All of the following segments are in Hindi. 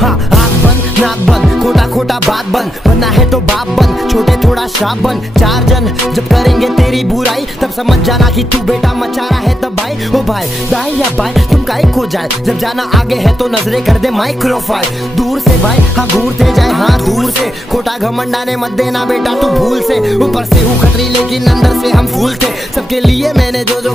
हाँ आग बन नाक बन खोटा खोटा बात बन बनना है तो बाप बन छोटे थोड़ा शाप बन चार जन जब करेंगे तेरी बुराई, तब समझ जाना कि तू बेटा मचा रहा है तब भाई। ओ भाई, दाई या भाई तुम काहे खो जाए? जब जाना आगे है तो नजरे कर दे माइक्रोफाइल दूर से भाई हाँ घूरते जाए हाँ दूर से। खोटा घमंडा ने मत देना बेटा, तू भूल से। ऊपर से हूँ खतरी, लेकिन अंदर से हम फूल थे। सबके लिए मैंने जो जो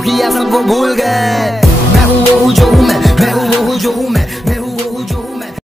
किया, सब वो भूल गए। मैं हूँ, वो हूँ, जो हूँ मैं। मैं हूँ, वो हूँ, जो हूँ मैं। मैं हूँ, वो हूँ, जो हूँ